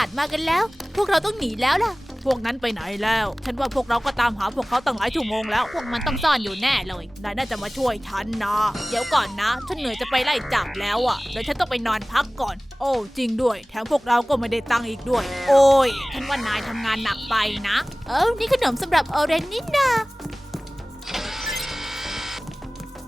าดมากันแล้ว พวกเราต้องหนีแล้วล่ะ พวกนั้นไปไหนแล้ว ฉันว่าพวกเราก็ตามหาพวกเขาตั้งหลายชั่วโมงแล้ว พวกมันต้องซ่อนอยู่แน่เลยนายน่าจะมาช่วยฉันนะ เดี๋ยวก่อนนะ ฉันเหนื่อยจะไปไล่จับแล้วอะเดี๋ยวฉันต้องไปนอนพักก่อน โอ้จริงด้วย แถมพวกเราก็ไม่ได้ตังค์อีกด้วย โอ้ย ฉันว่านายทำงานหนักไปนะ เออนี่ขนมสำหรับออเรนนี่นา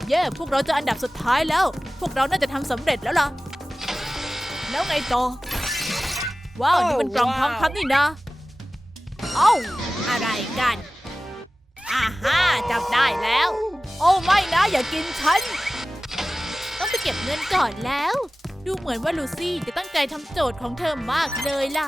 เย่พวกเราจะอันดับสุดท้ายแล้ว พวกเราน่าจะทำสำเร็จแล้วล่ะ แล้วไงต่อ ว้าว นี่มันกล่องทองคำนี่นะเอ้าอะไรกันอ่าฮ่าจับได้แล้ว โอ้ไม่นะอย่ากินฉัน ต้องไปเก็บเงินก่อนแล้ว ดูเหมือนว่าลูซี่จะตั้งใจทำโจทย์ของเธอมากเลยล่ะ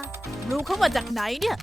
รู้เขามาจากไหนเนี่ย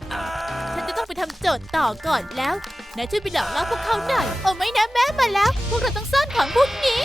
ฉันจะต้องไปทำโจทย์ต่อก่อนแล้วนายช่วยไปหลอกล่อพวกเขาหน่อย โอ้ไม่นะแม่มาแล้ว พวกเราต้องซ่อนของพวกนี้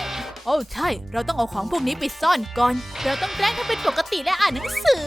โอ้ใช่ เราต้องเอาของพวกนี้ไปซ่อนก่อน เราต้องแกล้งทำเป็นปกติและอ่านหนังสือ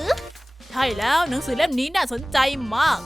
ใช่แล้วหนังสือเล่มนี้น่าสนใจมาก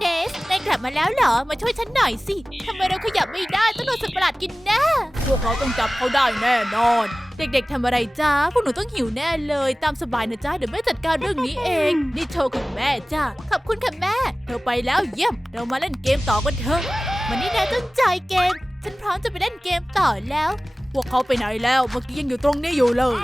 เนสนายกลับมาแล้วเหรอ มาช่วยฉันหน่อยสิ ทำไมเราขยับไม่ได้ต้องโดนสัตว์ประหลาดกินแน่ พวกเขาต้องจับเขาได้แน่นอน เด็กๆทำอะไรจ้า พวกหนูต้องหิวแน่เลย ตามสบายนะจ้าเดี๋ยวแม่จัดการเรื่องนี้เอง นี่โชว์ของแม่จ้า ขอบคุณค่ะแม่ เธอไปแล้วเยี่ยม เรามาเล่นเกมต่อกันเถอะ วันนี้นายต้นใจเกม ฉันพร้อมจะไปเล่นเกมต่อแล้ว พวกเขาไปไหนแล้ว เมื่อกี้ยังอยู่ตรงนี้อยู่เลย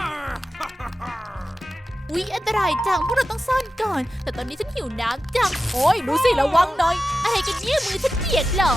อุ๊ยอันตรายจังพวกเราต้องซ่อนก่อน แต่ตอนนี้ฉันหิวน้ำจัง โอ้ยดูสิระวังหน่อย อะไรกันเนี่ยมือฉันเปียกเหรอ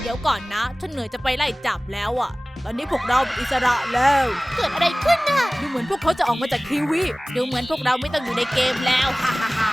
เดี๋ยวก่อนนะ ฉันเหนื่อยจะไปไล่จับแล้วอะตอนนี้พวกเราเป็นอิสระแล้ว เกิดอะไรขึ้นน่ะ ดูเหมือนพวกเขาจะออกมาจากทีวี ดูเหมือนพวกเราไม่ต้องอยู่ในเกมแล้วฮ่าฮ่าฮ่า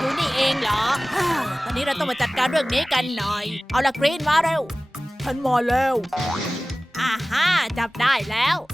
ดูนี่เองเหรอฮ่าตอนนี้เราต้องมาจัดการเรื่องนี้กันหน่อย เอาละกรีนมาเร็ว ฉันมาแล้วอ่าฮ่าจับได้แล้วฉัน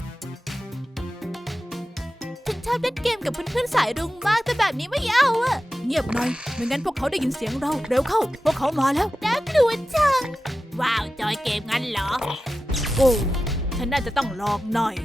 ชอบเล่นเกมกับเพื่อนๆสายรุ้งมากแต่แบบนี้ไม่เอาอะเงียบหน่อยไม่งั้นพวกเขาได้ยินเสียงเราเร็วเข้า พวกเขามาแล้วน่ากลัวจัง ว้าวจอยเกมงั้นเหรอ โอ้ฉันน่าจะต้องลองหน่อย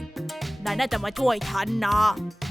นายน่าจะมาช่วยฉันนะ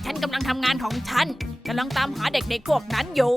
ฉันกำลังทำงานของฉันกำลังตามหาเด็กๆพวกนั้นอยู่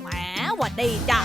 แหมหวัดดีจ้ะ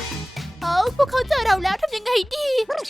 เอ้าพวกเขาเจอเราแล้วทำยังไงดี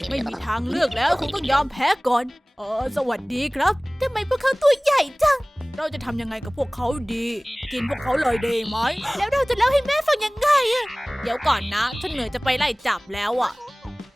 ไม่มีทางเลือกแล้วคงต้องยอมแพ้ก่อนเออสวัสดีครับทำไมพวกเขาตัวใหญ่จัง เราจะทำยังไงกับพวกเขาดี กินพวกเขาเลยดีไหม แล้วเราจะเล่าให้แม่ฟังยังไงอะเดี๋ยวก่อนนะ ฉันเหนื่อยจะไปไล่จับแล้วอะ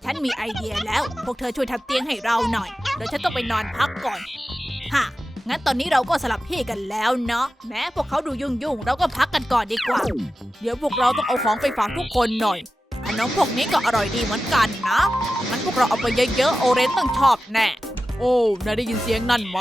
ฉันมีไอเดียแล้ว พวกเธอช่วยทำเตียงให้เราหน่อย เดี๋ยวฉันต้องไปนอนพักก่อน ฮะ งั้นตอนนี้เราก็สลับที่กันแล้วเนาะ แม้พวกเขาดูยุ่งๆเราก็พักกันก่อนดีกว่า เดี๋ยวพวกเราต้องเอาของไปฝากทุกคนหน่อยขนมพวกนี้ก็อร่อยดีเหมือนกันนะงั้นพวกเราเอาไปเยอะๆ โอเรนต้องชอบแน่ โอ้นายได้ยินเสียงนั่นไหม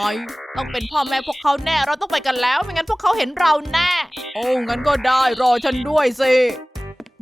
ต้องเป็นพ่อแม่พวกเขาแน่ เราต้องไปกันแล้ว ไม่งั้นพวกเขาเห็นเราแน่ โอ้งั้นก็ได้ รอฉันด้วยสิ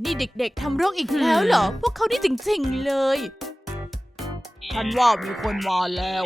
นี่เด็กๆทำเรื่องอีกแล้วเหรอ พวกเขานี่จริงๆเลย ฉันว่ามีคนมาแล้ว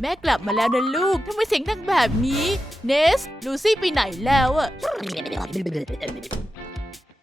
แม่กลับมาแล้วนะลูก ทำไมเสียงดังแบบนี้ เนส ลูซี่ไปไหนแล้วอะ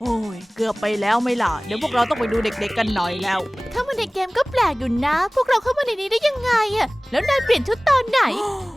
โอ้ย เกือบไปแล้วไหม่ล่ะ เดี๋ยวพวกเราต้องไปดูเด็กๆกันหน่อยแล้วเข้ามาในเกมก็แปลกอยู่นะ พวกเราเข้ามาในนี้ได้ยังไงอะแล้วนายเปลี่ยนชุดตอนไหน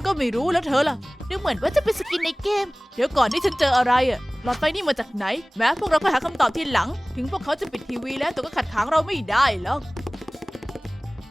ก็ไม่รู้แล้วเธอล่ะดูเหมือนว่าจะเป็นสกินในเกม เดี๋ยวก่อนที่ฉันเจออะไรอะหลอดไฟนี่มาจากไหน แม้พวกเราก็หาคำตอบที่หลัง ถึงพวกเขาจะปิดทีวีแล้วแต่ก็ขัดขวางเราไม่ได้หรอก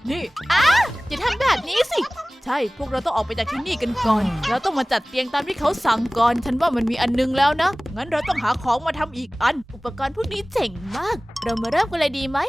นี่อ้าอย่าทำแบบนี้สิใช่พวกเราต้องออกไปจากที่นี่กันก่อน เราต้องมาจัดเตียงตามที่เขาสั่งก่อน ฉันว่ามันมีอันนึงแล้วนะ งั้นเราต้องหาของมาทำอีกอัน อุปกรณ์พวกนี้เจ๋งมาก เรามาเริ่มกันเลยดีไหม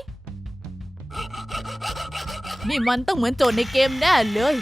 นี่มันต้องเหมือนโจทย์ในเกมแน่เลย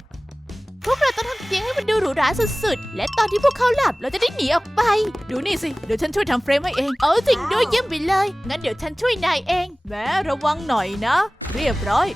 พวกเราต้องทำเตียงให้มันดูหรูหราสุดๆ และตอนที่พวกเขาหลับเราจะได้หนีออกไป ดูนี่สิ เดี๋ยวฉันช่วยทำเฟรมให้เอง เอาจริงด้วยเยี่ยมไปเลย งั้นเดี๋ยวฉันช่วยนายเองแหมระวังหน่อยนะ เรียบร้อย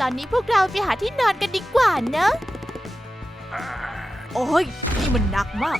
ตอนนี้พวกเราไปหาที่นอนกันดีกว่านะโอ้ย นี่มันหนักมาก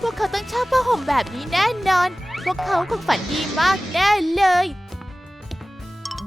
พวกเขาต้องชอบผ้าห่มแบบนี้แน่นอน พวกเขาคงฝันดีมากแน่เลย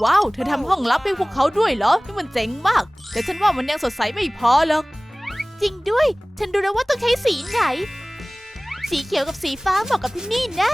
ว้าว เธอทำห้องลับให้พวกเขาด้วยเหรอ นี่มันเจ๋งมาก แต่ฉันว่ามันยังสดใสไม่พอหรอก จริงด้วย ฉันดูแล้วว่าต้องใช้สีไหน สีเขียวกับสีฟ้าเหมาะกับที่นี่แน่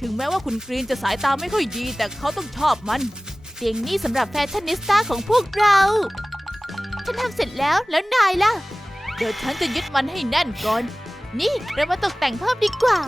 ถึงแม้ว่าคุณกรีนจะสายตาไม่ค่อยดี แต่เขาต้องชอบมัน เตียงนี้สำหรับแฟชั่นนิสต้าของพวกเรา ฉันทำเสร็จแล้วแล้วนายล่ะ เดี๋ยวฉันจะยึดมันให้แน่นก่อน นี่เรามาตกแต่งเพิ่มดีกว่า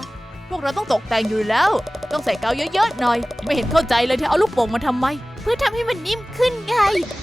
พวกเราต้องตกแต่งอยู่แล้ว ต้องใส่กาวเยอะๆหน่อย ไม่เห็นเข้าใจเลยที่เอาลูกโป่งมาทำไม เพื่อทำให้มันนิ่มขึ้นไง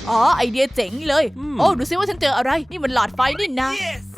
อ๋อไอเดียเจ๋งเลย โอ้ดูซิว่าฉันเจออะไร นี่มันหลอดไฟนี่นะ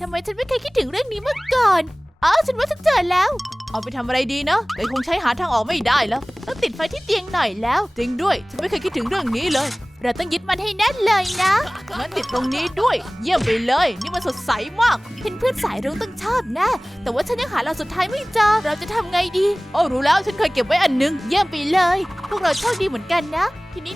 ทำไมฉันไม่เคยคิดถึงเรื่องนี้มาก่อน อ๋อฉันว่าฉันเจอแล้ว เอาไปทำอะไรดีเนาะแต่คงใช้หาทางออกไม่ได้แล้วต้องติดไฟที่เตียงหน่อยแล้ว จริงด้วย ฉันไม่เคยคิดถึงเรื่องนี้เลย เราต้องยึดมันให้แน่นเลยนะงั้นติดตรงนี้ด้วย เยี่ยมไปเลย นี่มันสดใสมากเพื่อนเพื่อนสายรุ้งต้องชอบแน่แต่ว่าฉันยังหาเราสุดท้ายไม่เจอ เราจะทำไงดีโอ้รู้แล้วฉันเคยเก็บไว้อันหนึง เยี่ยมไปเลย พวกเราโชคดีเหมือนกันนะ ทีนี้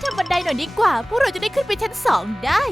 ทำบันไดหน่อยดีกว่า พวกเราจะได้ขึ้นไปชั้นสองได้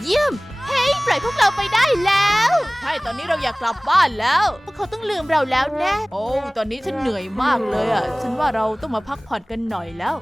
เยี่ยม เฮ้ยปล่อยพวกเราไปได้แล้ว ใช่ตอนนี้เราอยากกลับบ้านแล้ว พวกเขาต้องลืมเราแล้วแน่โอ้ตอนนี้ฉันเหนื่อยมากเลยอะ ฉันว่าเราต้องมาพักผ่อนกันหน่อยแล้ว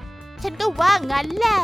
ฉันก็ว่างั้นแหละ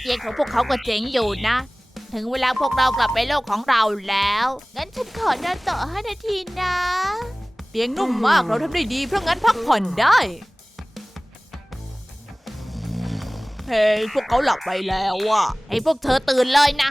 เตียงของพวกเขาก็เจ๋งอยู่นะ ถึงเวลาพวกเรากลับไปโลกของเราแล้ว งั้นฉันขอนอนต่อ5นาทีนะ เตียงนุ่มมากเราทำได้ดีเพราะงั้นพักผ่อนได้ เฮ้ยพวกเขาหลับไปแล้วอะให้พวกเธอตื่นเลยนะ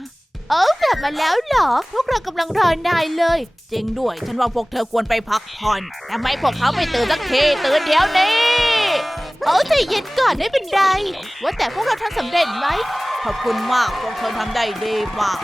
เอ้ากลับมาแล้วเหรอ พวกเรากำลังรอนายเลย จริงด้วย ฉันว่าพวกเธอควรไปพักผ่อนทำไมพวกเขาไม่ตื่นสักทีตื่นเดี๋ยวนี้เอ้ใจเย็นก่อนไม่เป็นไร ว่าแต่พวกเราทำสำเร็จไหมขอบคุณมากพวกเธอทำได้ดีมาก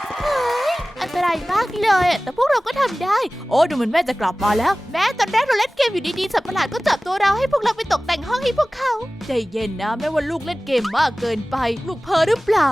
อันตรายมากเลยแต่พวกเราก็ทำได้ โอ้ดูเหมือนแม่จะกลับมาแล้ว แม่ตอนแรกเราเล่นเกมอยู่ดีๆสัตว์ประหลาดก็จับตัวเราให้พวกเราไปตกแต่งห้องให้พวกเขา ใจเย็นนะแม่ว่าลูกเล่นเกมมากเกินไป ลูกเพ้อหรือเปล่า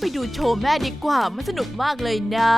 ไปดูโชว์แม่ดีกว่ามันสนุกมากเลยนะ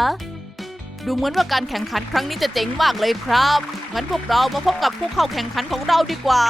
ดูเหมือนว่าการแข่งขันครั้งนี้จะเจ๋งมากเลยครับงั้นพวกเรามาพบกับผู้เข้าแข่งขันของเราดีกว่า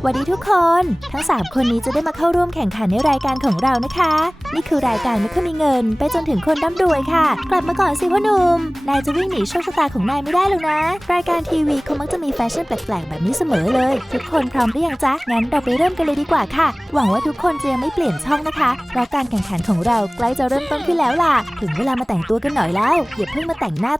สวัสดีทุกคน ทั้ง 3 คนนี้จะได้มาเข้าร่วมแข่งขันในรายการของเรานะคะ นี่คือรายการไม่ค่อยมีเงิน ไปจนถึงคนร่ำรวยค่ะ กลับมาก่อนสิพ่อหนุ่ม นายจะวิ่งหนีโชคชะตาของนายไม่ได้หรอกนะ รายการทีวีเขามักจะมีแฟชั่นแปลกๆแบบนี้เสมอเลย ทุกคนพร้อมหรือยังจ๊ะ งั้นเราไปเริ่มกันเลยดีกว่าค่ะ หวังว่าทุกคนจะยังไม่เปลี่ยนช่องนะคะเพราะการแข่งขันของเราใกล้จะเริ่มต้นขึ้นแล้วล่ะ ถึงเวลามาแต่งตัวกันหน่อยแล้วอย่าเพิ่งมาแต่งหน้า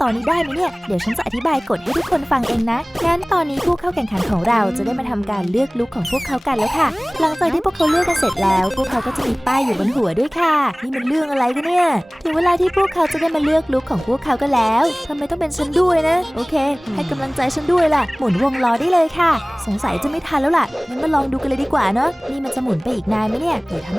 ตอนนี้ได้ไหมเนี่ย เดี๋ยวฉันจะอธิบายกฎให้ทุกคนฟังเองนะ งั้นตอนนี้ผู้เข้าแข่งขันของเราจะได้มาทำการเลือกลุคของพวกเขากันแล้วค่ะ หลังจากที่พวกเขาเลือกกันเสร็จแล้ว พวกเขาก็จะมีป้ายอยู่บนหัวด้วยค่ะ นี่มันเรื่องอะไรกันเนี่ย ถึงเวลาที่พวกเขาจะได้มาเลือกลุคของพวกเขากันแล้วทำไมต้องเป็นฉันด้วยนะ โอเค ให้กำลังใจฉันด้วยล่ะ หมุนวงล้อได้เลยค่ะ สงสัยจะไม่ทันแล้วล่ะ งั้นมาลองดูกันเลยดีกว่าเนาะ นี่มันจะหมุนไปอีกนานไหมเนี่ยอย่าทำใ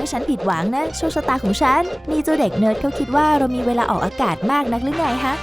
ห้ฉันผิดหวังนะโชคชะตาของฉัน นี่เจ้าเด็กเนิร์ดเขาคิดว่าเรามีเวลาออกอากาศมากนักหรือไงฮะ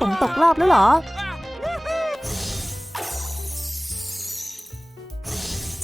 ผมตกรอบแล้วหรอ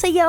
ชโย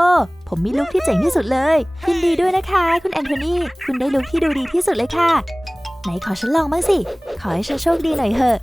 ผมมีลุคที่เจ๋งที่สุดเลยยินดีด้วยนะคะ คุณแอนโทนีคุณได้ลุคที่ดูดีที่สุดเลยค่ะ ไหนขอฉันลองบ้างสิ ขอให้ฉันโชคดีหน่อยเถอะ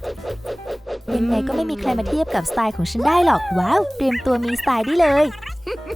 ยังไงก็ไม่มีใครมาเทียบกับสไตล์ของฉันได้หรอก ว้าว เตรียมตัวมีสไตล์ได้เลย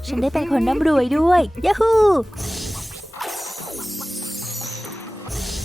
ฉันได้เป็นคนร่ำรวยด้วยย a ฮู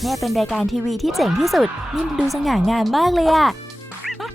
แม่เป็นรายการทีวีที่เจ๋งที่สุด นี่มันดูสง่างามมากเลยอะ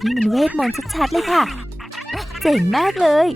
นี่มันเวทมนต์ชัดๆเลยค่ะ เจ๋งมากเลย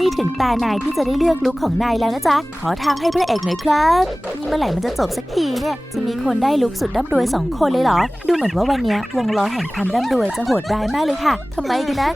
นี่ถึงตานายที่จะได้เลือกลุคของนายแล้วนะจ๊ะ ขอทางให้พระเอกหน่อยครับ นี่เมื่อไหร่มันจะจบสักทีเนี่ย จะมีคนได้ลุคสุดร่ำรวยสองคนเลยเหรอ ดูเหมือนว่าวันนี้วงล้อแห่งความร่ำรวยจะโหดร้ายมากเลยค่ะทำไมกันนะ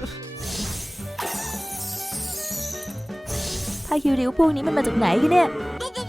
ผ้าคิวริ้วพวกนี้มันมาจากไหนกันเนี่ย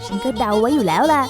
ฉันก็เดาไว้อยู่แล้วล่ะ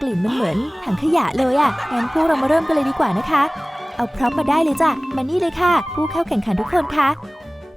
กลิ่นมันเหมือนถังขยะเลยอะ่ะ งั้นพวกเรามาเริ่มกันเลยดีกว่านะคะ เอาพร้อมมาได้เลยจ้ะ มานี่เลยค่ะ ผู้เข้าแข่งขันทุกคนคะ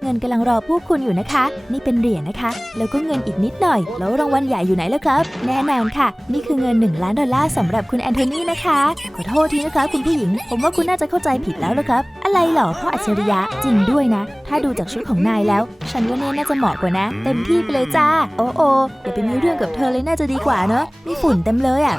เงินกำลังรอพวกคุณอยู่นะคะ นี่เป็นเหรียญนะคะ แล้วก็เงินอีกนิดหน่อย แล้วรางวัลใหญ่อยู่ไหนล่ะครับ แน่นอนค่ะ นี่คือเงิน 1 ล้านดอลลาร์สำหรับคุณแอนโทนีนะคะ ขอโทษทีนะคะคุณผู้หญิง ผมว่าคุณน่าจะเข้าใจผิดแล้วละครับ อะไรเหรอพ่ออัจฉริยะจริงด้วยนะ ถ้าดูจากชุดของนายแล้ว ฉันว่าเนี่ยน่าจะเหมาะกว่านะ เต็มที่ไปเลยจ้า โอ้โออย่าไปมีเรื่องกับเธอเลยน่าจะดีกว่าเนอะมีฝุ่นเต็มเลยอะ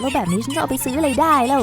แล้วแบบนี้ฉันจะเอาไปซื้ออะไรได้แล้ว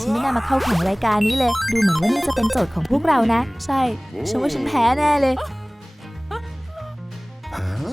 ฉันไม่น่ามาเข้าแข่งรายการนี้เลย ดูเหมือนว่านี่จะเป็นโจทย์ของพวกเรานะ ใช่ ฉันว่าฉันแพ้แน่เลย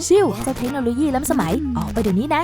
ชิวเจ้าเทคโนโลยีล้ำสมัย ออกไปเดี๋ยวนี้นะ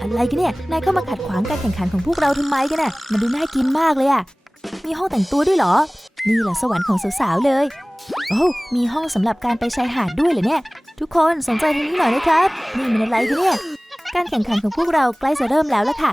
อะไรกันเนี่ย นายเข้ามาขัดขวางการแข่งขันของพวกเราทำไมกันน่ะ มันดูน่ากินมากเลยอะมีห้องแต่งตัวด้วยเหรอ นี่แหละสวรรค์ของสาวๆเลย โอ้ มีห้องสำหรับการไปชายหาดด้วยเหรอเนี่ย ทุกคนสนใจทางนี้หน่อยนะครับ นี่มันอะไรกันเนี่ย การแข่งขันของพวกเราใกล้จะเริ่มแล้วละค่ะ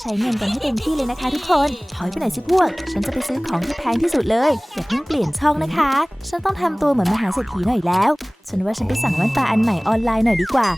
ใช้เงินกันให้เต็มที่เลยนะคะทุกคน ถอยไปไหนอยสิพวก ฉันจะไปซื้อของที่แพงที่สุดเลย อย่าเพิ่งเปลี่ยนช่องนะคะ ฉันต้องทำตัวเหมือนมหาเศรษฐีหน่อยแล้ว ฉันว่าฉันไปสั่งแว่นตาอันใหม่ออนไลน์หน่อยดีกว่า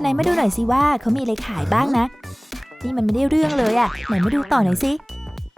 ไหนมาดูหน่อยสิว่าเขามีอะไรขายบ้างนะ นี่มันไม่ได้เรื่องเลยอะไหนมาดูต่อหน่อยสิ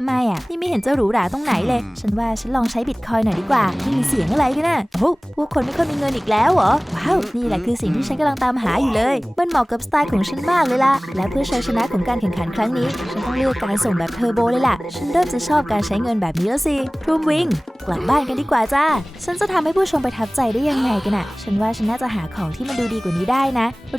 ไม่อะ นี่ไม่เห็นจะหรูหราตรงไหนเลย ฉันว่าฉันลองใช้บิตคอยหน่อยดีกว่านี่มีเสียงอะไรกันน่ะโอ้พวกคนไม่ค่อยมีเงินอีกแล้วเหรอ ว้าว นี่แหละคือสิ่งที่ฉันกำลังตามหาอยู่เลย มันเหมาะกับสไตล์ของฉันมากเลยล่ะ และเพื่อชัยชนะของการแข่งขันครั้งนี้ ฉันต้องเลือกการส่งแบบเทอร์โบเลยล่ะ ฉันเริ่มจะชอบการใช้เงินแบบนี้แล้วสิรูมวิงกลับบ้านกันดีกว่าจ้า ฉันจะทำให้ผู้ชมประทับใจได้ยังไงกันอะฉันว่าฉันน่าจะหาของที่มันดูดีกว่านี้ได้นะ ห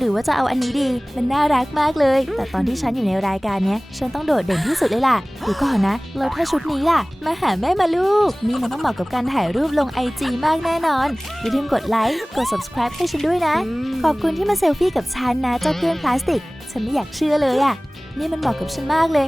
รือว่าจะเอาอันนี้ดี มันน่ารักมากเลย แต่ตอนที่ฉันอยู่ในรายการเนี้ย ฉันต้องโดดเด่นที่สุดเลยล่ะเดูก่อนนะแล้วถ้าชุดนี้ล่ะ มาหาแม่มาลูก นี่มันต้องเหมาะกับการถ่ายรูปลงไอจีมากแน่นอน อย่าลืมกดไลค์ กด subscribe ให้ฉันด้วยนะ ขอบคุณที่มาเซลฟี่กับฉันนะเจ้าเพื่อนพลาสติก ฉันไม่อยากเชื่อเลยอะนี่มันเหมาะกับฉันมากเลย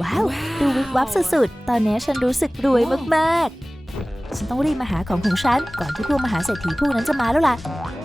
ว้าว ดูวิบวับสุดๆ ตอนนี้ฉันรู้สึกรวยมากๆ ฉันต้องรีบมาหาของของฉัน ก่อนที่พวกมหาเศรษฐีพวกนั้นจะมาแล้วล่ะ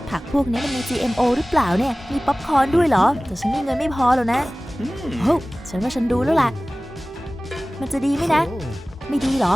ผักพวกนี้มันมี GMO หรือเปล่าเนี่ย มีป๊อปคอร์นด้วยเหรอ แต่ฉันมีเงินไม่พอแล้วนะโอ้ฉันว่าฉันดูแล้วล่ะ มันจะดีไหมนะ ไม่ดีเหรอ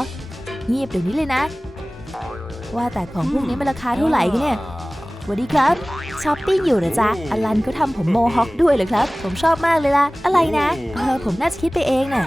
เงียบเดี๋ยวนี้เลยนะ ว่าแต่ของพวกนี้มันราคาเท่าไหร่กันเนี่ยสวัสดีครับช้อปปิ้งอยู่เหรอจ๊ะอลันก็ทำผมโมฮอคด้วยเหรอครับ ผมชอบมากเลยล่ะ อะไรนะเออผมน่าจะคิดไปเองน่ะ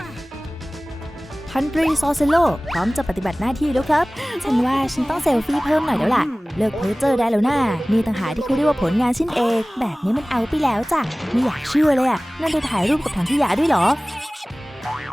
พันตรีซอเซโลพร้อมจะปฏิบัติหน้าที่แล้วครับ ฉันว่าฉันต้องเซลฟี่เพิ่มหน่อยแล้วล่ะ เลิกเพ้อเจอได้แล้วน่านี่ต่างหากที่เขาเรียกว่าผลงานชิ้นเอกแบบนี้มันเอาไปแล้วจ้ะไม่อยากเชื่อเลยอะนั่นเธอถ่ายรูปกับถังขยะด้วยเหรอ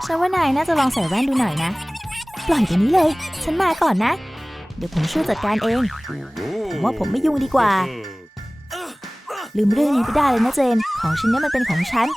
ฉันว่านายน่าจะลองใส่แว่นดูหน่อยนะ ปล่อยเดี๋ยวนี้เลย ฉันมาก่อนนะ เดี๋ยวผมช่วยจัดการเอง ผมว่าผมไม่ยุ่งดีกว่า ลืมเรื่องนี้ไปได้เลยนะเจน ของชิ้นนี้มันเป็นของฉัน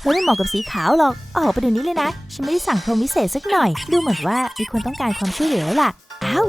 เธอไม่เหมาะกับสีขาวหรอก ออกไปเดี๋ยวนี้เลยนะ ฉันไม่ได้สั่งพรมวิเศษสักหน่อย ดูเหมือนว่ามีคนต้องการความช่วยเหลือแล้วล่ะ อ้าว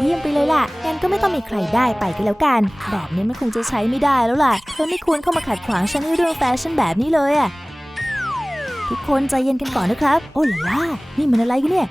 เยี่ยมไปเลยล่ะ งั้นก็ไม่ต้องมีใครได้ไปกันแล้วกัน แบบนี้มันคงจะใช้ไม่ได้แล้วล่ะ เธอไม่ควรเข้ามาขัดขวางฉันในเรื่องแฟชั่นแบบนี้เลยอะ ทุกคนใจเย็นกันก่อนนะครับ โอ้ล่ะล่ะนี่มันอะไรกันเนี่ย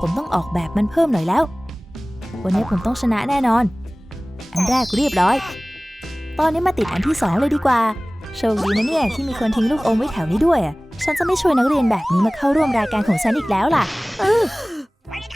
ผมต้องออกแบบมันเพิ่มหน่อยแล้ว วันนี้ผมต้องชนะแน่นอน อันแรกเรียบร้อย ตอนนี้มาติดอันที่สองเลยดีกว่า โชคดีนะเนี่ยที่มีคนทิ้งลูกอมไว้แถวนี้ด้วย ฉันจะไม่ช่วนนักเรียนแบบนี้มาเข้าร่วมรายการของฉันอีกแล้วล่ะ เออ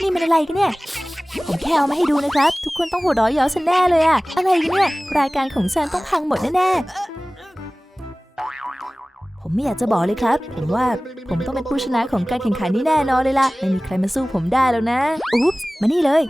นี่มันอะไรกันเนี่ยผมแค่เอามาให้ดูนะครับ ทุกคนต้องหัวเราะเยาะฉันแน่เลยอะอะไรกันเนี่ย รายการของฉันต้องพังหมดแน่ๆ ผมไม่อยากจะบอกเลยครับ ผมว่าผมต้องเป็นผู้ชนะของการแข่งขันนี้แน่นอนเลยล่ะ ไม่มีใครมาสู้ผมได้แล้วนะ อุ๊บมานี่เลย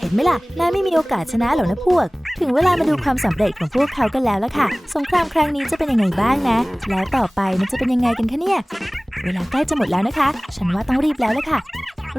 เห็นไหมล่ะ นายไม่มีโอกาสชนะหรอกนะพวก ถึงเวลามาดูความสำเร็จของพวกเขากันแล้วล่ะค่ะ สงครามครั้งนี้จะเป็นยังไงบ้างนะ แล้วต่อไปมันจะเป็นยังไงกันคะเนี่ย เวลาใกล้จะหมดแล้วนะคะ ฉันว่าต้องรีบแล้วล่ะค่ะ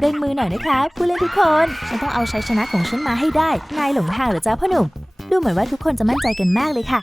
เร่งมือหน่อยนะคะ ผู้เล่นทุกคน ฉันต้องเอาชัยชนะของฉันมาให้ได้ นายหลงทางหรือจ้าพ่อหนุ่ม ดูเหมือนว่าทุกคนจะมั่นใจกันมากเลยค่ะ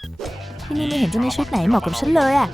ที่นี่ไม่เห็นจะมีชุดไหนเหมาะกับฉันเลยอะ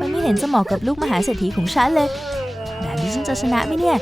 มันไม่เห็นจะเหมาะกับลูกมหาเศรษฐีของฉันเลยแบบนี้ฉันจะชนะไหมเนี่ย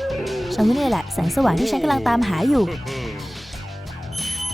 ฉันว่านี่แหละแสงสว่างที่ฉันกำลังตามหาอยู่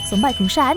สมบัติของฉัน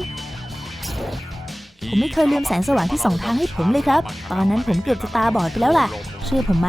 ผมไม่เคยลืมแสงสว่างที่ส่องทางให้ผมเลยครับ ตอนนั้นผมเกือบจะตาบอดไปแล้วล่ะ เชื่อผมไหม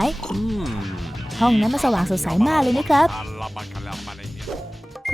ห้องนั้นมันสว่างสดใสมากเลยนะครับ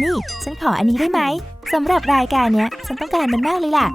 นี่ฉันขออันนี้ได้ไหมสำหรับรายการเนี้ยฉันต้องการมันมากเลยล่ะ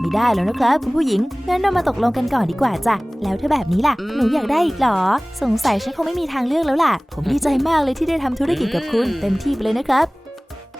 ไม่ได้แล้วนะครับคุณผู้หญิง งั้นเรามาตกลงกันก่อนดีกว่าจ้ะ แล้วถ้าแบบนี้ล่ะ หนูอยากได้อีกเหรอ สงสัยฉันคงไม่มีทางเลือกแล้วล่ะ ผมดีใจมากเลยที่ได้ทำธุรกิจกับคุณเต็มที่ไปเลยนะครับ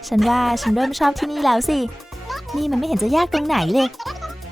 ฉันว่าฉันเริ่มชอบที่นี่แล้วสิ นี่มันไม่เห็นจะยากตรงไหนเลย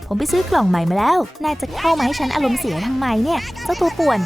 ผมไปซื้อกล่องใหม่มาแล้ว นายจะเข้ามาให้ฉันอารมณ์เสียทำไมเนี่ย เจ้าตัวป่วน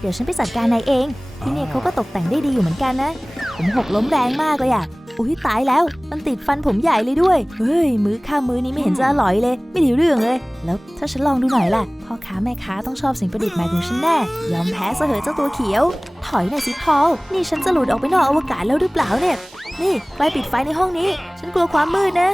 เดี๋ยวฉันไปจัดการนายเอง ที่เนี่ยเขาก็ตกแต่งได้ดีอยู่เหมือนกันนะ ผมหกล้มแรงมากเลยอะ อุ้ยตายแล้ว มันติดฟันผมใหญ่เลยด้วย เฮ้ย มื้อข้ามื้อนี้ไม่เห็นจะอร่อยเลย ไม่ดีเรื่องเลย แล้วถ้าฉันลองดูหน่อยล่ะ พ่อค้าแม่ค้าต้องชอบสิ่งประดิษฐ์ใหม่ของฉันแน่ ยอมแพ้ซะเหอะเจ้าตัวเขียว ถอยหน่อยสิพอลนี่ฉันจะหลุดออกไปนอกอวกาศแล้วหรือเปล่าเนี่ย นี่ใครปิดไฟในห้องนี้ ฉันกลัวความมืดนะ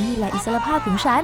นี่แหละอิสรภาพของฉัน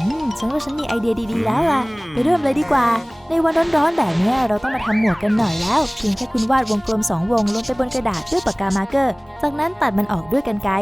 อืมฉันว่าฉันมีไอเดียดีๆแล้วล่ะ ไปเริ่มเลยดีกว่า ในวันร้อนๆแบบเนี้ยเราต้องมาทำหมวกกันหน่อยแล้ว เพียงแค่คุณวาดวงกลมสองวงลงไปบนกระดาษด้วยปากกามาร์กเกอร์ จากนั้นตัดมันออกด้วยกันไกร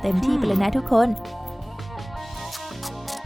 เต็มที่ไปเลยนะทุกคน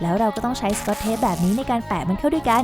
แล้วเราก็ต้องใช้สกอตเทปแบบนี้ในการแปะมันเข้าด้วยกัน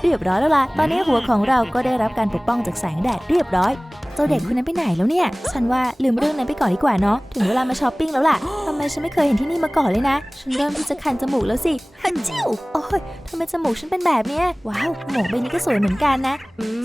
เรียบร้อยแล้วล่ะ ตอนนี้หัวของเราก็ได้รับการปกป้องจากแสงแดดเรียบร้อย เจ้าเด็กคนนั้นไปไหนแล้วเนี่ย ฉันว่าลืมเรื่องนั้นไปก่อนดีกว่าเนาะ ถึงเวลามาช้อปปิ้งแล้วล่ะทำไมฉันไม่เคยเห็นที่นี่มาก่อนเลยนะ ฉันเริ่มที่จะคันจมูกแล้วสิฮันจิ้วโอ้ยทำไมจมูกฉันเป็นแบบเนี้ย ว้าวหมวกใบนี้ก็สวยเหมือนกันนะ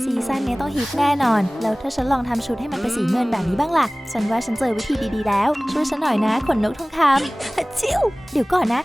ซีซั่นเนี้ยต้องฮิตแน่นอน แล้วถ้าฉันลองทำชุดให้มันเป็นสีเงินแบบนี้บ้างล่ะ ฉันว่าฉันเจอวิธีดีๆแล้ว ช่วยฉันหน่อยนะ ขนนกทองคำฮันจิ้วเดี๋ยวก่อนนะ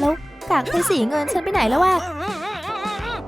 แล้วกากเป็นสีเงินฉันไปไหนแล้ววะ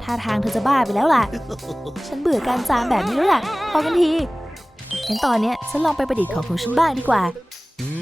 ท่าทางเธอจะบ้าไปแล้วล่ะ ฉันเบื่อการจามแบบนี้แล้วล่ะ พอกันที งั้นตอนเนี้ยฉันลองไปประดิษฐ์ของของฉันบ้างดีกว่า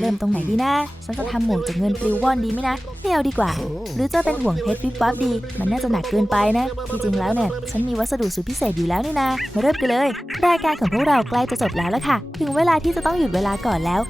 เริ่มตรงไหนดีนะ ฉันจะทำหมวกจากเงินปลิวว่อนดีไหมนะไม่เอาดีกว่า หรือจะเป็นห่วงเพชรวิบวับดี มันน่าจะหนักเกินไปนะ ที่จริงแล้วเนี่ย ฉันมีวัสดุสุดพิเศษอยู่แล้วนี่นะ มาเริ่มกันเลย รายการของพวกเราใกล้จะจบแล้วละค่ะ ถึงเวลาที่จะต้องหยุดเวลาก่อนแล้ว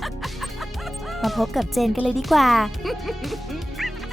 มาพบกับเจนกันเลยดีกว่า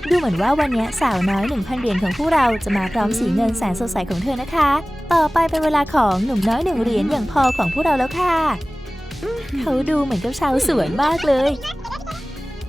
ดูเหมือนว่าวันนี้สาวน้อย1,000เหรียญของพวกเราจะมาพร้อมสีเงินแสนสดใสของเธอนะคะ ต่อไปเป็นเวลาของหนุ่มน้อยหนึ่งเหรียญอย่างพอของพวกเราแล้วค่ะ เขาดูเหมือนกับชาวสวนมากเลย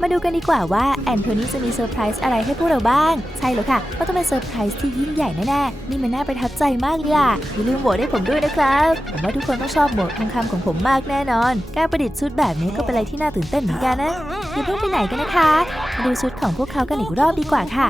มาดูกันดีกว่าว่าแอนโทนีจะมีเซอร์ไพรส์อะไรให้พวกเราบ้าง ใช่แล้วค่ะก็ต้องเป็นเซอร์ไพรส์ที่ยิ่งใหญ่แน่ๆ นี่มันน่าประทับใจมากเลยล่ะอย่าลืมโหวตให้ผมด้วยนะครับผมว่าทุกคนต้องชอบหมวกทองคำของผมมากแน่นอน การประดิษฐ์ชุดแบบนี้ก็เป็นอะไรที่น่าตื่นเต้นเหมือนกันนะอย่าเพิ่งไปไหนกันนะคะมาดูชุดของพวกเขากันอีกรอบดีกว่าค่ะ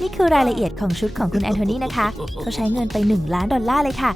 นี่คือรายละเอียดของชุดของคุณแอนโทนีนะคะ เขาใช้เงินไป 1 ล้านดอลลาร์เลยค่ะ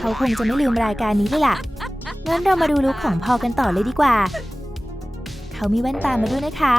เขาคงจะไม่ลืมรายการนี้เลยล่ะ งั้นเรามาดูลุคของพอกันต่อเลยดีกว่า เขามีแว่นตามาด้วยนะคะ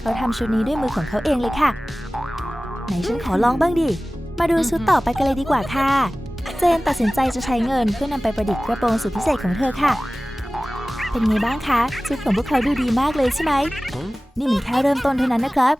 เขาทำชุดนี้ด้วยมือของเขาเองเลยค่ะ ไหนฉันขอลองบ้างดิ มาดูชุดต่อไปกันเลยดีกว่าค่ะ เจนตัดสินใจจะใช้เงินเพื่อนำไปประดิษฐ์กระโปรงสุดพิเศษของเธอค่ะ เป็นไงบ้างคะชุดของพวกเขาดูดีมากเลยใช่ไหม นี่มันแค่เริ่มต้นเท่านั้นนะครับ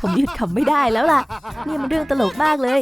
ผมหยุดขำไม่ได้แล้วล่ะ นี่มันเรื่องตลกมากเลย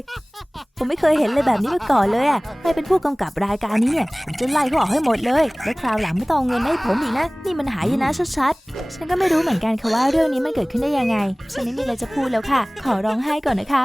ผมไม่เคยเห็นเลยแบบนี้มาก่อนเลยอะใครเป็นผู้กำกับรายการนี้เนี่ยผมจะไล่เขาออกให้หมดเลย และคราวหลังไม่ต้องเอาเงินให้ผมอีกนะ นี่มันหายนะชัดๆ ฉันก็ไม่รู้เหมือนกันค่ะว่าเรื่องนี้มันเกิดขึ้นได้ยังไง ฉันไม่มีอะไรจะพูดแล้วค่ะ ขอร้องไห้ก่อนนะคะ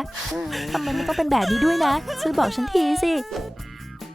ทำไมมันต้องเป็นแบบนี้ด้วยนะช่วยบอกฉันทีสิ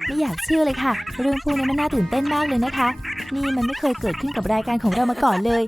ไม่อยากเชื่อเลยค่ะ เรื่องพวกนี้มันน่าตื่นเต้นมากเลยนะคะ นี่มันไม่เคยเกิดขึ้นกับรายการของเรามาก่อนเลย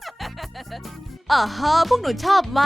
อ่าฮะพวกหนูชอบไหม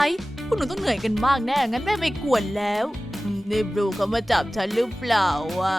พวกหนูต้องเหนื่อยกันมากแน่งั้นแม่ไม่กวนแล้วอืมนี่บลูเขามาจับฉันหรือเปล่าอะ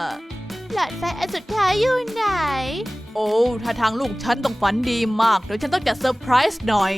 หลอดไฟอันสุดท้ายอยู่ไหน โอ้ถ้าทางลูกฉันต้องฝันดีมากเดี๋ยวฉันต้องจัดเซอร์ไพรส์หน่อย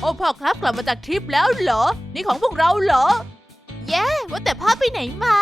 โอ้พ่อครับกลับมาจากทริปแล้วเหรอ นี่ของพวกเราเหรอ แย่ ว่าแต่พ่อไปไหนมา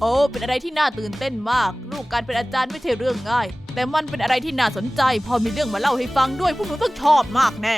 โอ้ เป็นอะไรที่น่าตื่นเต้นมาก ลูกการเป็นอาจารย์ไม่ใช่เรื่องง่าย แต่มันเป็นอะไรที่น่าสนใจ พอมีเรื่องมาเล่าให้ฟังด้วยพวกหนูต้องชอบมากแน่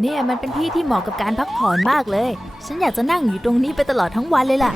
เนี่ยมันเป็นที่ที่เหมาะกับการพักผ่อนมากเลย ฉันอยากจะนั่งอยู่ตรงนี้ไปตลอดทั้งวันเลยล่ะ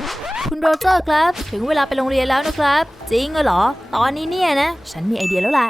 คุณโรเจอร์ครับ ถึงเวลาไปโรงเรียนแล้วนะครับ จริงเหรอ ตอนนี้เนี่ยนะ ฉันมีไอเดียแล้วล่ะ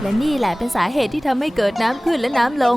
และนี่แหละเป็นสาเหตุที่ทำให้เกิดน้ำขึ้นและน้ำลง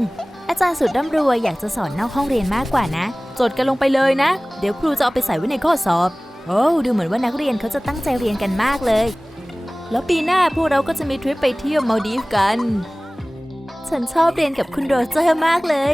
อาจารย์สุดร่ำรวยอยากจะสอนนอกห้องเรียนมากกว่านะ จดกันลงไปเลยนะ เดี๋ยวครูจะเอาไปใส่ไว้ในข้อสอบ โอ้ดูเหมือนว่านักเรียนเขาจะตั้งใจเรียนกันมากเลย แล้วปีหน้าพวกเราก็จะมีทริปไปเที่ยวมาลดีฟกัน ฉันชอบเรียนกับคุณโรเจอร์มากเลย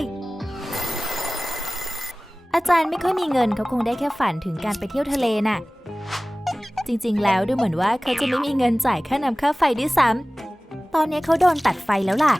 อาจารย์ไม่ค่อยมีเงินเขาคงได้แค่ฝันถึงการไปเที่ยวทะเลน่ะ จริงๆ แล้วดูเหมือนว่าเขาจะไม่มีเงินจ่ายค่าน้ำค่าไฟด้วยซ้ำตอนนี้เขาโดนตัดไฟแล้วล่ะ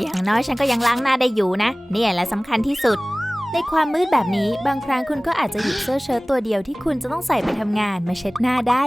อย่างน้อยฉันก็ยังล้างหน้าได้อยู่นะ เนี่ยแหละสำคัญที่สุด ในความมืดแบบนี้บางครั้งคุณก็อาจจะหยิบเสื้อเชิ้ตตัวเดียวที่คุณจะต้องใส่ไปทำงานมาเช็ดหน้าได้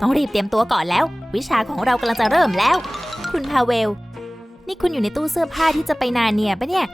ต้องรีบเตรียมตัวก่อนแล้ว วิชาของเรากำลังจะเริ่มแล้ว คุณพาเวล นี่คุณอยู่ในตู้เสื้อผ้าที่จะไปนาเนียปะเนี่ย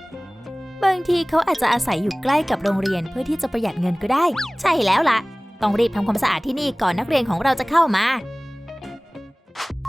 บางทีเขาอาจจะอาศัยอยู่ใกล้กับโรงเรียนเพื่อที่จะประหยัดเงินก็ได้ ใช่แล้วล่ะ ต้องรีบทำความสะอาดที่นี่ก่อนนักเรียนของเราจะเข้ามา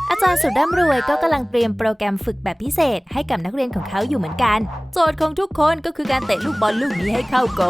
อาจารย์สุดร่ำรวยก็กำลังเตรียมโปรแกรมฝึกแบบพิเศษ ให้กับนักเรียนของเขาอยู่เหมือนกัน โจทย์ของทุกคนก็คือการเตะลูกบอลลูกนี้ให้เข้าโกล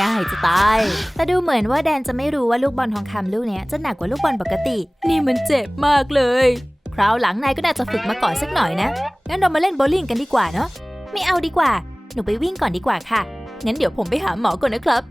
ง่ายจะตาย แต่ดูเหมือนว่าแดนจะไม่รู้ว่าลูกบอลทองคำลูกนี้จะหนักกว่าลูกบอลปกติ นี่มันเจ็บมากเลย คราวหลังนายก็น่าจะฝึกมาก่อนสักหน่อยนะ งั้นเรามาเล่นโบลิ่งกันดีกว่าเนาะไม่เอาดีกว่า หนูไปวิ่งก่อนดีกว่าค่ะ งั้นเดี๋ยวผมไปหาหมอก่อนนะครับ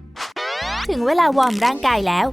ถึงเวลาวอร์มร่างกายแล้ว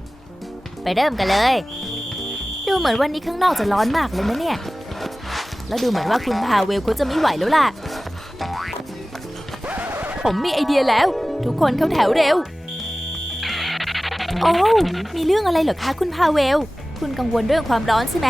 ไปเริ่มกันเลย ดูเหมือนวันนี้ข้างนอกจะร้อนมากเลยนะเนี่ย แล้วดูเหมือนว่าคุณพาเวลเขาจะไม่ไหวแล้วล่ะ ผมมีไอเดียแล้ว ทุกคนเข้าแถวเร็ว โอ้ มีเรื่องอะไรเหรอคะคุณพาเวล คุณกังวลเรื่องความร้อนใช่ไหม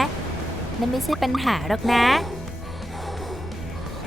นั่นไม่ใช่ปัญหาหรอกนะ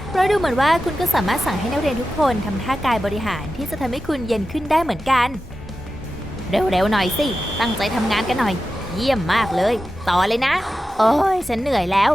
เพราะดูเหมือนว่าคุณก็สามารถสั่งให้นักเรียนทุกคนทำท่ากายบริหารที่จะทำให้คุณเย็นขึ้นได้เหมือนกัน เร็วๆหน่อยสิ ตั้งใจทำงานกันหน่อย เยี่ยมมากเลย ต่อเลยนะ โอ้ยฉันเหนื่อยแล้ว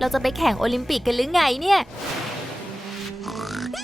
เราจะไปแข่งโอลิมปิกกันหรือไงเนี่ย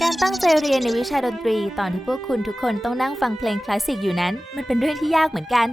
การตั้งใจเรียนในวิชาดนตรีตอนที่พวกคุณทุกคนต้องนั่งฟังเพลงคลาสสิกอยู่นั้น มันเป็นเรื่องที่ยากเหมือนกัน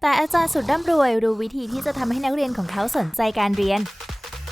แต่อาจารย์สุดร่ำรวยรู้วิธีที่จะทำให้นักเรียนของเขาสนใจการเรียน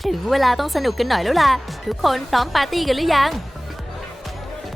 ถึงเวลาต้องสนุกกันหน่อยแล้วล่ะ ทุกคนพร้อมปาร์ตี้กันหรือยัง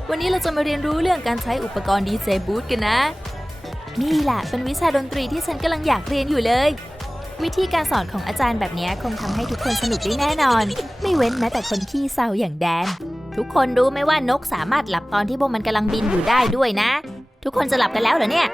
วันนี้เราจะมาเรียนรู้เรื่องการใช้อุปกรณ์ดีเจบูธกันนะ นี่แหละเป็นวิชาดนตรีที่ฉันกำลังอยากเรียนอยู่เลย วิธีการสอนของอาจารย์แบบนี้คงทำให้ทุกคนสนุกได้แน่นอน ไม่เว้นแม้แต่คนขี้เศร้าอย่างแดน ทุกคนรู้ไหมว่านกสามารถหลับตอนที่พวกมันกำลังบินอยู่ได้ด้วยนะ ทุกคนจะหลับกันแล้วเหรอเนี่ย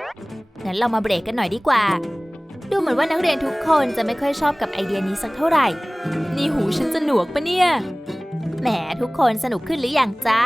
งั้นเรามาเบรกกันหน่อยดีกว่า ดูเหมือนว่านักเรียนทุกคนจะไม่ค่อยชอบกับไอเดียนี้สักเท่าไหร่ นี่หูฉันจะหนวกปะเนี่ยแหมทุกคนสนุกขึ้นหรืออยังจ๊ะ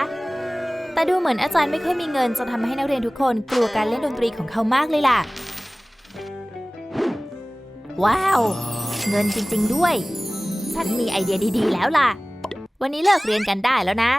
แต่ดูเหมือนอาจารย์ไม่ค่อยมีเงินจะทำให้นักเรียนทุกคนกลัวการเล่นดนตรีของเขามากเลยล่ะ ว้าว เงินจริง ๆ ด้วย ฉันมีไอเดียดีๆ แล้วล่ะ วันนี้เลิกเรียนกันได้แล้วนะ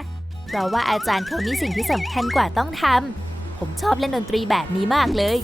เพราะว่าอาจารย์เขามีสิ่งที่สำคัญกว่าต้องทำผมชอบเล่นดนตรีแบบนี้มากเลย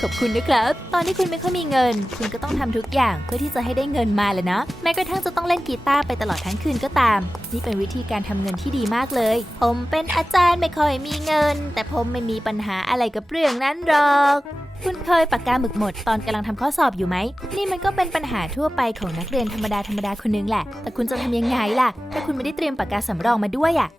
ขอบคุณนะครับ ตอนที่คุณไม่ค่อยมีเงิน คุณก็ต้องทำทุกอย่างเพื่อที่จะให้ได้เงินมาเลยเนาะแม้กระทั่งจะต้องเล่นกีตาร์ไปตลอดทั้งคืนก็ตาม นี่เป็นวิธีการทำเงินที่ดีมากเลย ผมเป็นอาจารย์ไม่ค่อยมีเงิน แต่ผมไม่มีปัญหาอะไรกับเรื่องนั้นหรอก คุณเคยปากกาหมึกหมดตอนกำลังทำข้อสอบอยู่ไหม นี่มันก็เป็นปัญหาทั่วไปของนักเรียนธรรมดาธรรมดาคนนึงแหละ แต่คุณจะทำยังไงล่ะ ถ้าคุณไม่ได้เตรียมปากกาสำรองมาด้วยอะ่ะ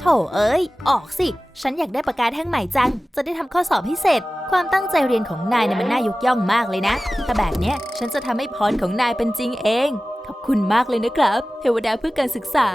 โถเอ้ย ออกสิ ฉันอยากได้ปากกาแท่งใหม่จัง จะได้ทำข้อสอบให้เสร็จ ความตั้งใจเรียนของนายเนี่ยมันน่ายกย่องมากเลยนะ แต่แบบเนี้ยฉันจะทำให้พรของนายเป็นจริงเอง ขอบคุณมากเลยนะครับ เทวดาเพื่อการศึกษา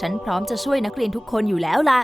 ฉันพร้อมจะช่วยนักเรียนทุกคนอยู่แล้วล่ะ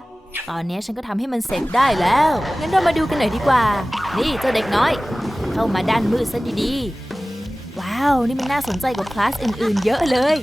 ตอนนี้ฉันก็ทำให้มันเสร็จได้แล้ว งั้นเรามาดูกันหน่อยดีกว่า นี่เจ้าเด็กน้อย เข้ามาด้านมืดซะดีๆ ว้าว นี่มันน่าสนใจกว่าคลาสอื่นๆ เยอะเลย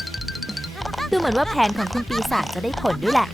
ดูเหมือนว่าแผนของคุณปีศาจจะได้ผลด้วยแหละ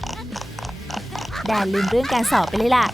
แดนลืมเรื่องการสอบไปเลยล่ะ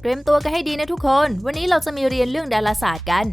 เตรียมตัวกันให้ดีนะทุกคน วันนี้เราจะมีเรียนเรื่องดาราศาสตร์กัน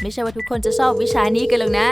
ไม่ใช่ว่าทุกคนจะชอบวิชานี้กันหรอกนะ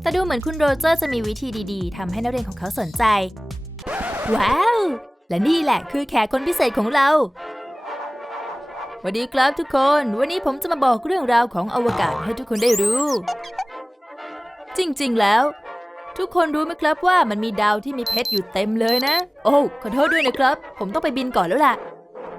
แต่ดูเหมือนคุณโรเจอร์จะมีวิธีดีๆทำให้นักเรียนของเขาสนใจ ว้าว และนี่แหละคือแขกคนพิเศษของเรา วัสดีครับทุกคน วันนี้ผมจะมาบอกเรื่องราวของอวกาศให้ทุกคนได้รู้ จริงๆแล้ว ทุกคนรู้ไหมครับว่ามันมีดาวที่มีเพชรอยู่เต็มเลยนะ โอ้ขอโทษด้วยนะครับ ผมต้องไปบินก่อนแล้วล่ะ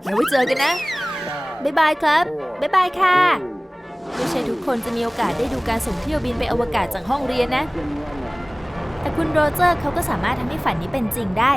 แล้วไว้เจอกันนะบ๊ายบายครับบ๊ายบายค่ะไม่ใช่ทุกคนจะมีโอกาสได้ดูการส่งเที่ยวบินไปอวกาศจากห้องเรียนนะ แต่คุณโรเจอร์เขาก็สามารถทำให้ฝันนี้เป็นจริงได้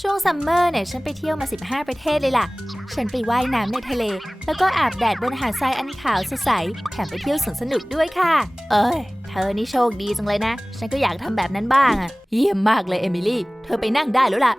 ช่วงซัมเมอร์เนี่ยฉันไปเที่ยวมา 15 ประเทศเลยล่ะ ฉันไปว่ายน้ำในทะเล แล้วก็อาบแดดบนหาดทรายอันขาวสดใส แถมไปเที่ยวสวนสนุกด้วยค่ะ เอ้ย เธอนี่โชคดีจังเลยนะ ฉันก็อยากทำแบบนั้นบ้างอะเยี่ยมมากเลยเอมิลี่ เธอไปนั่งได้แล้วล่ะ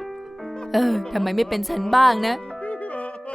เออทำไมไม่เป็นฉันบ้างนะ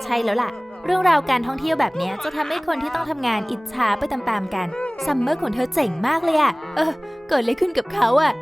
ใช่แล้วล่ะ เรื่องราวการท่องเที่ยวแบบนี้จะทำให้คนที่ต้องทำงานอิจฉาไปตามๆกันซัมเมอร์ของเธอเจ๋งมากเลยอะเออ เกิดอะไรขึ้นกับเขาอะ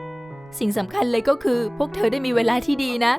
สิ่งสำคัญเลยก็คือพวกเธอได้มีเวลาที่ดีนะ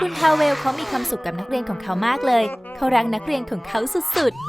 คุณทาวเวลเขามีความสุขกับนักเรียนของเขามากเลย เขารักนักเรียนของเขาสุดๆ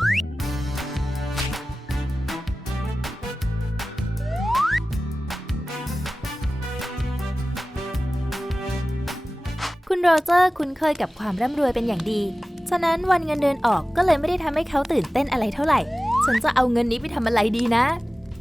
คุณโรเจอร์คุ้นเคยกับความร่ำรวยเป็นอย่างดี ฉะนั้นวันเงินเดือนออกก็เลยไม่ได้ทำให้เขาตื่นเต้นอะไรเท่าไหร่ ฉันจะเอาเงินนี้ไปทำอะไรดีนะ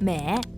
แหม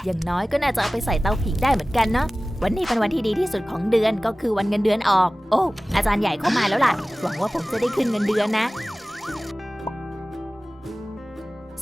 อย่างน้อยก็น่าจะเอาไปใส่เตาผิงได้เหมือนกันเนาะ วันนี้เป็นวันที่ดีที่สุดของเดือนก็คือวันเงินเดือนออก โอ้อาจารย์ใหญ่เข้ามาแล้วล่ะ หวังว่าผมจะได้ขึ้นเงินเดือนนะ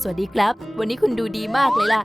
สวัสดีครับ วันนี้คุณดูดีมากเลยล่ะ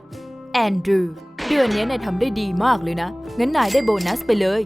แอนดรูว์เดือนนี้นายทำได้ดีมากเลยนะ งั้นนายได้โบนัสไปเลย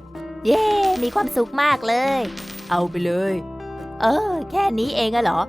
เย้ มีความสุขมากเลย เอาไปเลย เออ แค่นี้เองอะเหรอ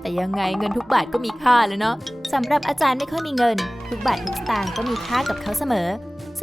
แต่ยังไงเงินทุกบาทก็มีค่าเลยเนาะสำหรับอาจารย์ไม่ค่อยมีเงิน ทุกบาททุกสตางค์ก็มีค่ากับเขาเสมอ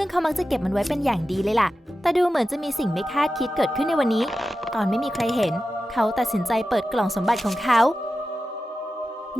ซึ่งเขามักจะเก็บมันไว้เป็นอย่างดีเลยล่ะ แต่ดูเหมือนจะมีสิ่งไม่คาดคิดเกิดขึ้นในวันนี้ ตอนไม่มีใครเห็น เขาตัดสินใจเปิดกล่องสมบัติของเขา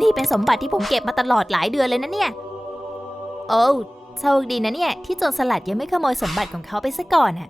นี่เป็นสมบัติที่ผมเก็บมาตลอดหลายเดือนเลยนะเนี่ย โอ้โชคดีนะเนี่ย ที่โจรสลัดยังไม่ขโมยสมบัติของเขาไปซะก่อนน่ะ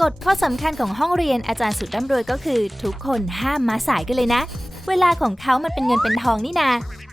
กฎข้อสำคัญของห้องเรียนอาจารย์สุดร่ำรวยก็คือ ทุกคนห้ามมาสายกันเลยนะ เวลาของเขามันเป็นเงินเป็นทองนี่นา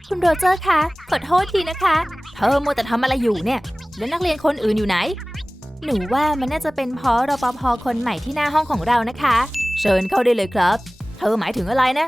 คุณโรเจอร์คะขอโทษทีนะคะ เธอมัวแต่ทำอะไรอยู่เนี่ย แล้วนักเรียนคนอื่นอยู่ไหน หนูว่ามันน่าจะเป็นเพราะรปภคนใหม่ที่หน้าห้องของเรานะคะ เชิญเข้าได้เลยครับ เธอหมายถึงอะไรนะ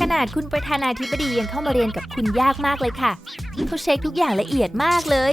ขนาดคุณประธานาธิบดียังเข้ามาเรียนกับคุณยากมากเลยค่ะเขาเช็คทุกอย่างละเอียดมากเลย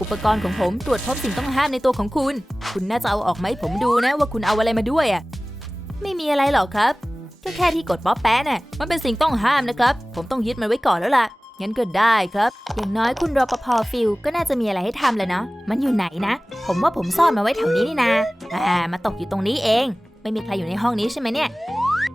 อุปกรณ์ของผมตรวจพบสิ่งต้องห้ามในตัวของคุณ คุณน่าจะเอาออกมาให้ผมดูนะ ว่าคุณเอาอะไรมาด้วยอะไม่มีอะไรหรอกครับก็แค่ที่กดป๊อปแป๊ะน่ะมันเป็นสิ่งต้องห้ามนะครับ ผมต้องยึดมันไว้ก่อนแล้วล่ะ งั้นก็ได้ครับ อย่างน้อยคุณรปภฟิลก็น่าจะมีอะไรให้ทำแหล้วเนาะ มันอยู่ไหนนะ ผมว่าผมซ่อนมาไว้แถวนี้นี่นาอ่ามาตกอยู่ตรงนี้เอง ไม่มีใครอยู่ในห้องนี้ใช่ไหมเนี่ย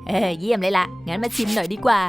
เออเยี่ยมเลยละงั้นมาชิมหน่อยดีกว่า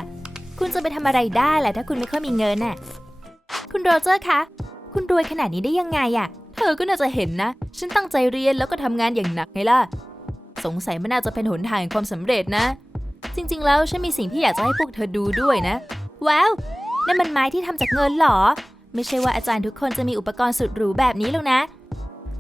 คุณจะไปทำอะไรได้แหละถ้าคุณไม่ค่อยมีเงินน่ะ คุณโรเจอร์คะ คุณรวยขนาดนี้ได้ยังไงอะเธอก็น่าจะเห็นนะ ฉันตั้งใจเรียนแล้วก็ทำงานอย่างหนักไงล่ะ สงสัยมันน่าจะเป็นหนทางแห่งความสำเร็จนะ จริงๆ แล้วฉันมีสิ่งที่อยากจะให้พวกเธอดูด้วยนะ ว้าว นั่นมันไม้ที่ทำจากเงินหรอ ไม่ใช่ว่าอาจารย์ทุกคนจะมีอุปกรณ์สุดหรูแบบนี้หรอกนะ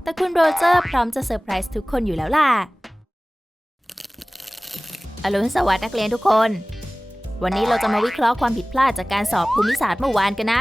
แต่คุณโรเจอร์พร้อมจะเซอร์ไพรส์ทุกคนอยู่แล้วล่ะ อรุณสวัสดิ์นักเรียนทุกคน วันนี้เราจะมาวิเคราะห์ความผิดพลาดจากการสอบภูมิศาสตร์เมื่อวานกันนะ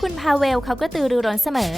คุณพาเวลเขาก็ตือรือร้นเสมอ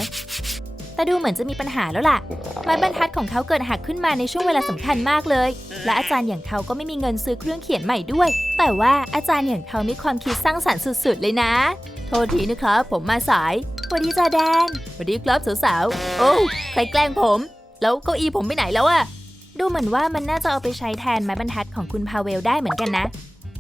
แต่ดูเหมือนจะมีปัญหาแล้วล่ะ ไม้บรรทัดของเขาเกิดหักขึ้นมาในช่วงเวลาสำคัญมากเลย และอาจารย์อย่างเขาก็ไม่มีเงินซื้อเครื่องเขียนใหม่ด้วย แต่ว่าอาจารย์อย่างเขามีความคิดสร้างสรรค์สุด ๆ เลยนะ โทษทีนะครับผมมาสายสวัสดีจ้าแดนสวัสดีครับสาวๆ โอ้ใครแกล้งผม แล้วเก้าอี้ผมไปไหนแล้วอะดูเหมือนว่ามันน่าจะเอาไปใช้แทนไม้บรรทัดของคุณพาเวลได้เหมือนกันนะ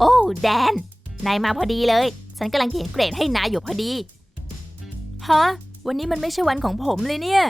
โอ้แดน นายมาพอดีเลย ฉันกำลังเขียนเกรดให้นายอยู่พอดี ฮะ วันนี้มันไม่ใช่วันของผมเลยเนี่ย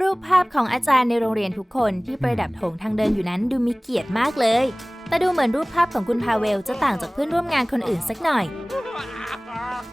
รูปภาพของอาจารย์ในโรงเรียนทุกคนที่ประดับโถงทางเดินอยู่นั้นดูมีเกียรติมากเลย แต่ดูเหมือนรูปภาพของคุณพาเวลจะต่างจากเพื่อนร่วมงานคนอื่นสักหน่อย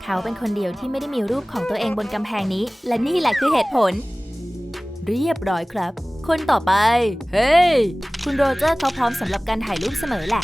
เขาเป็นคนเดียวที่ไม่ได้มีรูปของตัวเองบนกำแพงนี้ และนี่แหละคือเหตุผล เรียบร้อยครับ คนต่อไป เฮ้ย คุณโรเจอร์เขาพร้อมสำหรับการถ่ายรูปเสมอแหละ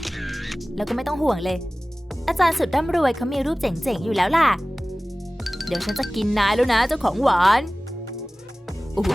แล้วก็ไม่ต้องห่วงเลย อาจารย์สุดร่ำรวยเขามีรูปเจ๋งๆอยู่แล้วล่ะ เดี๋ยวฉันจะกินนายแล้วนะเจ้าของหวานอุ๊บ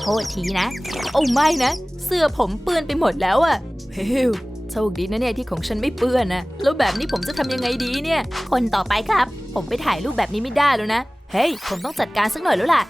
โทษทีนะ โอ้ไม่นะ เสื้อผมเปื้อนไปหมดแล้วอะเฮ้ยโชคดีนะเนี่ยที่ของฉันไม่เปื้อนนะแล้วแบบนี้ผมจะทำยังไงดีเนี่ย คนต่อไปครับ ผมไปถ่ายรูปแบบนี้ไม่ได้แล้วนะ เฮ้ย ผมต้องจัดการสักหน่อยแล้วล่ะ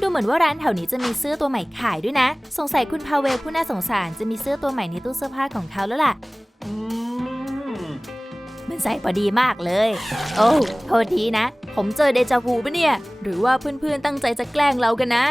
ดูเหมือนว่าร้านแถวนี้จะมีเสื้อตัวใหม่ขายด้วยนะ สงสัยคุณพาเวลผู้น่าสงสารจะมีเสื้อตัวใหม่ในตู้เสื้อผ้าของเขาแล้วล่ะันใส่พอดีมากเลย โอ้โทษทีนะ ผมเจอเดจาวูปะเนี่ย หรือว่าเพื่อนๆตั้งใจจะแกล้งเรากันนะ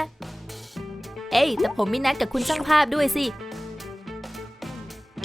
เอ้ยแต่ผมมีนัดกับคุณช่างภาพด้วยสิ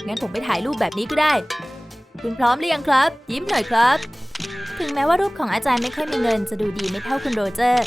งั้นผมไปถ่ายรูปแบบนี้ก็ได้ คุณพร้อมหรือยังครับ ยิ้มหน่อยครับ ถึงแม้ว่ารูปของอาจารย์ไม่ค่อยมีเงินจะดูดีไม่เท่าคุณโรเจอร์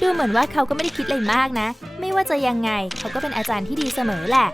ดูเหมือนว่าเขาก็ไม่ได้คิดอะไรมากนะ ไม่ว่าจะยังไง เขาก็เป็นอาจารย์ที่ดีเสมอแหละ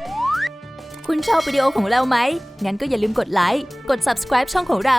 คุณชอบวิดีโอของเราไหม งั้นก็อย่าลืมกดไลค์ กด subscribe ช่องของเรา